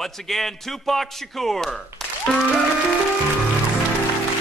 Once again, Tupac Shakur. You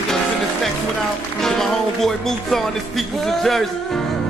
know, send this next one out to my homeboy Boots on. This people's in Jersey.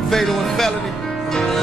Fatal and felony.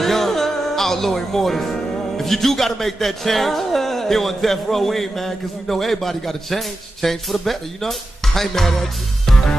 Young outlaw immortals. If you do got to make that change, here on death row, we ain't mad because we know everybody got to change. Change for the better, you know? I ain't mad at you.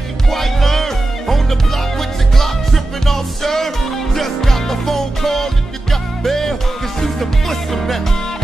didn't quite learn. On the block with your Glock, tripping off sir. Just got the phone call and you got bail. Cause she's a pussy man.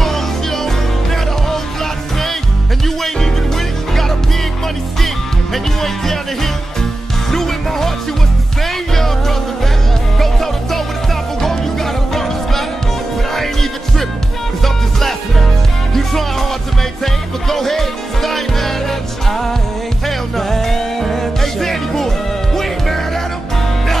to maintain, but go ahead. I ain't mad at you. Hell no. Hey, Danny Boy, we ain't mad at him. No.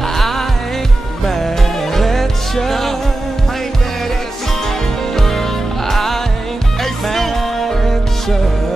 I ain't mad at you. No. I ain't mad at you. I ain't hey, mad at you.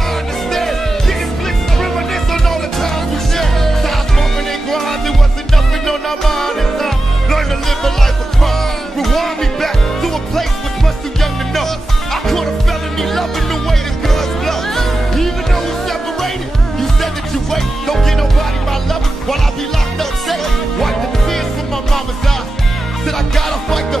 like the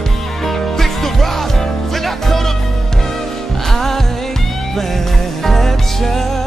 things to rise. And I tell them, I ain't mad at you.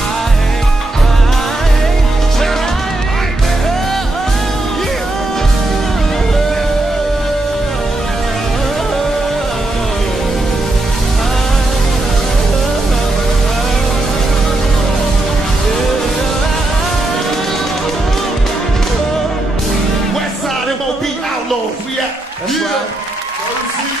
That's yeah. right.